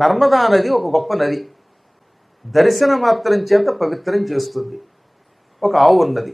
నర్మదా నది ఒక గొప్ప నది. దర్శన మాత్రం చేత పవిత్రం చేస్తుంది. ఒక ఆవు ఉన్నది.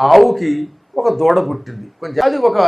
ఆవుకి ఒక దూడ పుట్టింది. కొంచెం అది ఒక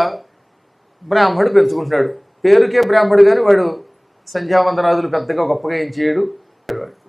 బ్రాహ్మడు పెంచుకుంటున్నాడు. పేరుకే బ్రాహ్మడు కానీ వాడు సంధ్యావందనాదులు పెద్దగా గొప్పగా ఏం చేయడు.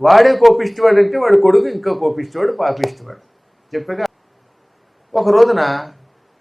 వాడే కోపిష్టివాడు అంటే వాడు కొడుకు ఇంకా కోపిష్టివాడు పాపిష్టివాడు. చెప్పగా ఒక రోజున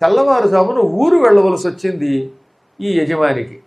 తెల్లవారుజామున ఊరు వెళ్ళవలసి వచ్చింది ఈ యజమానికి.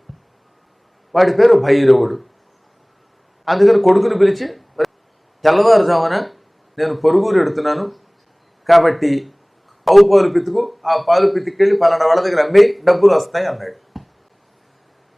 వాడి పేరు భైరవుడు. అందుకని కొడుకుని పిలిచి తెల్లవారుజామున నేను పొరుగురు ఎడుతున్నాను. కాబట్టి ఆవు పాలు పితుకు ఆ పాలు పితికెళ్ళి పలానా వాళ్ళ దగ్గర అమ్మే డబ్బులు వస్తాయి అన్నాడు.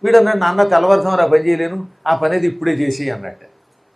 వీడు అన్నాడు నాన్న తెల్లవారుజామున పని చేయలేను. ఆ పని అది ఇప్పుడే చేసి అన్నట్టు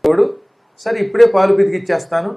వాడు సరే ఇప్పుడే పాలు పితికిచ్చేస్తాను.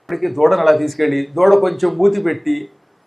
ఇప్పటికి దూడను అలా తీసుకెళ్ళి దూడ కొంచెం మూతి పెట్టి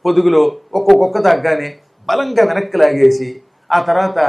పొదుగులో ఒక్కొక్క తగ్గానే బలంగా వెనక్కి లాగేసి ఆ తర్వాత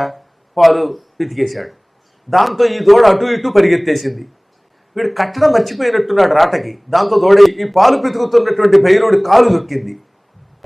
పాలు పితికేశాడు. దాంతో ఈ దూడ అటు ఇటు పరిగెత్తేసింది. వీడు కట్టడం మర్చిపోయినట్టున్నాడు రాటకి. దాంతో దూడ ఈ పాలు పితుకుతున్నటువంటి భైరవుడి కాలు దొక్కింది.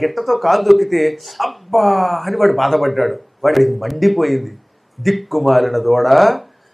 గిట్టతో కాలు దొక్కితే అబ్బా అని వాడు బాధపడ్డాడు. వాడికి మండిపోయింది. దిక్కుమాలిన దూడ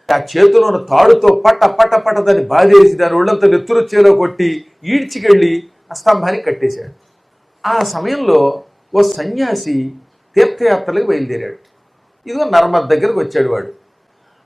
ఆ చేతిలో ఉన్న తాడుతో పట్ట పట్ట పట్ట దాన్ని బాధేసి దాని ఒళ్ళంతా నెత్తురొచ్చేలో కొట్టి ఈడ్చికెళ్ళి ఆ స్తంభానికి కట్టేశాడు. ఆ సమయంలో ఓ సన్యాసి తీర్థయాత్రలకు బయలుదేరాడు. ఇదిగో నర్మద్ దగ్గరకు వచ్చాడు వాడు.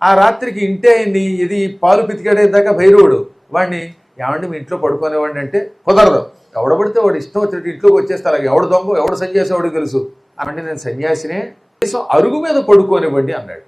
ఆ రాత్రికి ఇంటే ఇది పాలు పితికాడేదాకా భైరవుడు. వాడిని ఏమండి మీ ఇంట్లో పడుకునేవాడిని అంటే కుదరదు. ఎవడబడితే వాడు ఇష్టం వచ్చినట్టు ఇంట్లోకి వచ్చేస్తే అలాగే. ఎవడు దొంగ ఎవడు సన్యాసి ఎవడు తెలుసు? అంటే నేను సన్యాసినే. కనీసం అరుగు మీద పడుకోనివ్వండి అన్నాడు.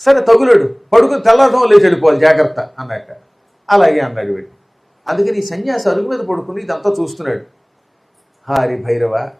సరే తగులేడు. పడుకుని తెల్లారడం లేచి వెళ్ళిపోవాలి. జాగ్రత్త అన్నట్ట. అలాగే అన్నాడు వీడు. అందుకని ఈ సన్యాసి అరుగు మీద పడుకుని ఇదంతా చూస్తున్నాడు. హారి భైరవ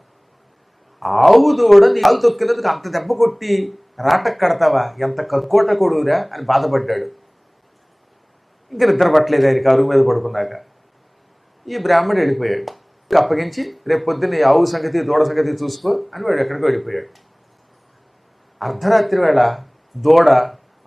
ఆవు దూడ నీ కాలు తొక్కినందుకు అంత దెబ్బ కొట్టి రాటకు కడతావా ఎంత కక్కోట కొడువురా అని బాధపడ్డాడు. ఇంకా నిద్ర పట్టలేదు ఆయనకి అరుగు మీద పడుకున్నాక. ఈ బ్రాహ్మణుడు వెళ్ళిపోయాడు. అప్పగించి రేపు పొద్దున్న ఈ ఆవు సంగతి దూడ సంగతి చూసుకో అని వాడు ఎక్కడికో వెళ్ళిపోయాడు. అర్ధరాత్రి వేళ దూడ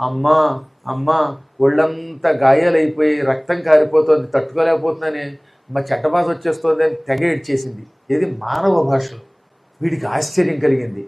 అమ్మా అమ్మా ఒళ్ళంతా గాయాలైపోయి రక్తం కారిపోతుంది తట్టుకోలేకపోతుందని మా చెడ్డబాధ వచ్చేస్తుంది అని తెగ ఏడ్చేసింది. ఇది మానవ భాషలో. వీడికి ఆశ్చర్యం కలిగింది.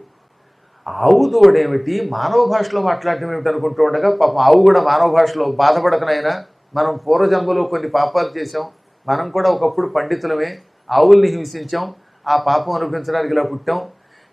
ఆవు దూడేమిటి మానవ భాషలో మాట్లాడటం ఏమిటి అనుకుంటూ ఉండగా పాపం ఆవు కూడా మానవ భాషలో బాధపడకనైనా మనం పూర్వజన్మలో కొన్ని పాపాలు చేసాం మనం కూడా ఒకప్పుడు పండితులమే. ఆవుల్ని హింసించాం. ఆ పాపం అనుభవించడానికి ఇలా పుట్టాం.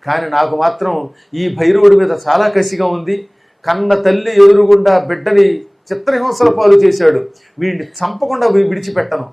కానీ నాకు మాత్రం ఈ భైరవుడి మీద చాలా కసిగా ఉంది. కన్న తల్లి ఎదురుగుండా బిడ్డని చిత్రహింసల పాలు చేశాడు. వీడిని చంపకుండా విడిచిపెట్టను.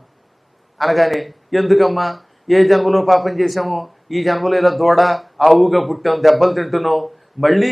అనగానే ఎందుకమ్మా? ఏ జన్మలో పాపం చేశామో? ఈ జన్మలో ఇలా దూడ ఆవుగా పుట్టాం దెబ్బలు తింటున్నాం. మళ్ళీ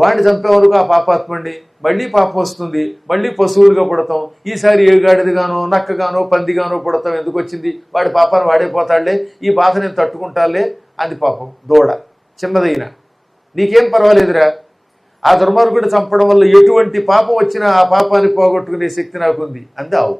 వాడిని చంపేవరకు ఆ పాపాత్మండి మళ్ళీ పాపం వస్తుంది. మళ్ళీ పశువులుగా పుడతాం. ఈసారి ఏ గాడిదగానో నక్కగానో పందిగానో పుడతాం. ఎందుకు వచ్చింది? వాడి పాపాన్ని వాడే పోతాడులే. ఈ బాధ నేను తట్టుకుంటాలే అంది పాపం దూడ. చిన్నదైనా. నీకేం పర్వాలేదురా. ఆ దుర్మార్గుడు చంపడం వల్ల ఎటువంటి పాపం వచ్చినా ఆ పాపాన్ని పోగొట్టుకునే శక్తి నాకుంది. అంది ఆవు.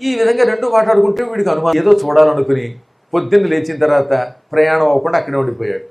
ఈ విధంగా రెండు మాట్లాడుకుంటే వీడికి అనుమానం. ఏదో చూడాలనుకుని పొద్దున్న లేచిన తర్వాత ప్రయాణం అవ్వకుండా అక్కడే ఉండిపోయాడు.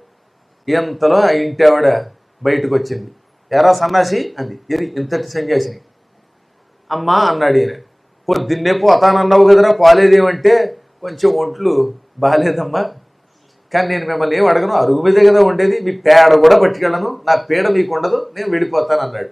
ఎంతలో ఆ ఇంటి ఆవిడ బయటకు వచ్చింది. ఎరా సన్నాసి అంది. ఇది ఇంతటి సన్యాసిని? అమ్మా అన్నాడు ఈయన. పొద్దున్నే పోతానన్నావు కదరా పోలేదేమంటే కొంచెం ఒంట్లు బాగాలేదమ్మా కానీ నేను మిమ్మల్ని ఏం అడగను అరుగు మీదే కదా ఉండేది. మీ పేడ కూడా పట్టుకెళ్ళను. నా పేడ మీకు ఉండదు నేను వెళ్ళిపోతాను అన్నాడు.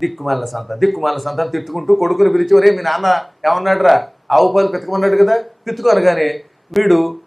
దిక్కుమాల సంత దిక్కుమాల సంత తిట్టుకుంటూ కొడుకుని పిలిచి ఒరే మీ నాన్న ఏమన్నాడురా? ఆవు పాలు పితకమన్నాడు కదా? పితుకు అనగానే వీడు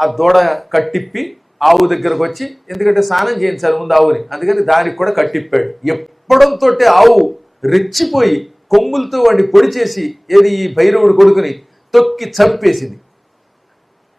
ఆ దూడ కట్టిప్పి ఆవు దగ్గరకు వచ్చి ఎందుకంటే స్నానం చేయించాలి ముందు ఆవుని. అందుకని దానికి కూడా కట్టిప్పాడు. ఎప్పడంతో ఆవు రెచ్చిపోయి కొమ్ములతో వాడిని పొడి చేసి ఏది ఈ భైరవుడు కొడుకుని తొక్కి చంపేసింది.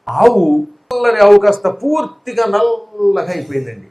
ఆవు నల్లని ఆవు కాస్త పూర్తిగా నల్లగా అయిపోయిందండి.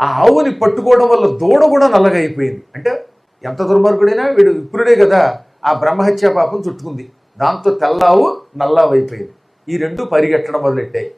ఆ ఆవుని పట్టుకోవడం వల్ల దూడ కూడా నల్లగా అయిపోయింది. అంటే ఎంత దుర్మార్గుడైనా వీడు విప్రుడే కదా ఆ బ్రహ్మహత్య పాపం చుట్టుకుంది. దాంతో తెల్లావు నల్లావు అయిపోయింది. ఈ రెండు పరిగెట్టడం మొదలెట్టాయి.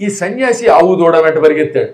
ఈ సన్యాసి ఆవు దూడ వెంట పరిగెత్తాడు.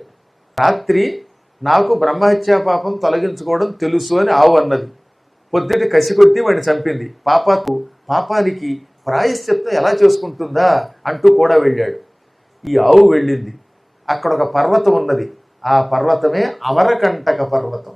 రాత్రి నాకు బ్రహ్మహత్యా పాపం తొలగించుకోవడం తెలుసు అని ఆవు అన్నది. పొద్దుటి కసి కొద్దీ వాడిని చంపింది. పాపాకు పాపానికి ప్రాయశ్చిత్తం ఎలా చేసుకుంటుందా అంటూ కూడా వెళ్ళాడు. ఈ ఆవు వెళ్ళింది. అక్కడ ఒక పర్వతం ఉన్నది. ఆ పర్వతమే అమరకంటక పర్వతం.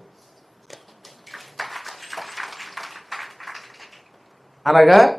అనగా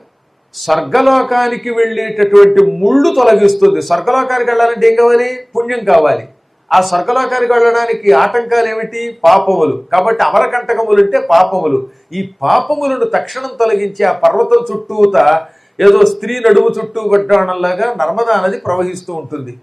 స్వర్గలోకానికి వెళ్ళేటటువంటి ముళ్ళు తొలగిస్తుంది. స్వర్గలోకానికి వెళ్ళాలంటే ఏం కావాలి? పుణ్యం కావాలి. ఆ స్వర్గలోకానికి వెళ్ళడానికి ఆటంకాలు ఏమిటి పాపములు. కాబట్టి అమరకంటకములు అంటే పాపములు. ఈ పాపములను తక్షణం తొలగించి ఆ పర్వతం చుట్టూత ఏదో స్త్రీ నడుము చుట్టూ పడ్డాణంలాగా నర్మదా నది ప్రవహిస్తూ ఉంటుంది.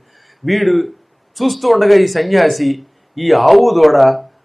వీడు చూస్తూ ఉండగా ఈ సన్యాసి ఈ ఆవు దూడ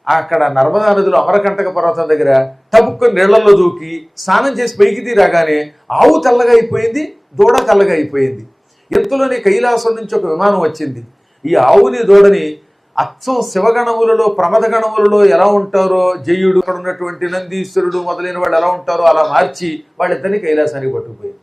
అక్కడ నర్మదా నదిలో అమరకంటక పర్వతం దగ్గర టపుక్కుని నీళ్ళలో దూకి స్నానం చేసి పైకి తీరాగానే ఆవు తెల్లగా అయిపోయింది దూడ తెల్లగా అయిపోయింది. ఎత్తులోని కైలాసం నుంచి ఒక విమానం వచ్చింది. ఈ ఆవుని దూడని అచ్చం శివగణములలో ప్రమద గణములలో ఎలా ఉంటారో జయుడు అక్కడ ఉన్నటువంటి నందీశ్వరుడు మొదలైన వాళ్ళు ఎలా ఉంటారో అలా మార్చి వాళ్ళిద్దరిని కైలాసానికి పట్టుకుపోయింది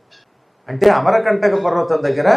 అంటే అమరకంటక పర్వతం దగ్గర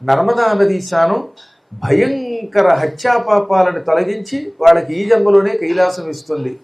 నర్మదా నదీ స్నానం భయంకర హత్యాపాపాలను తొలగించి వాళ్ళకి ఈ జన్మలోనే కైలాసం ఇస్తుంది.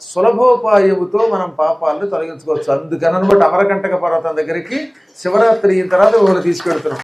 సులభోపాయముతో మనం పాపాలను తొలగించుకోవచ్చు. అందుకని అనమాట అమరకంటక పర్వతం దగ్గరికి శివరాత్రి అయిన తర్వాత వాళ్ళు తీసుకెళ్తున్నాం.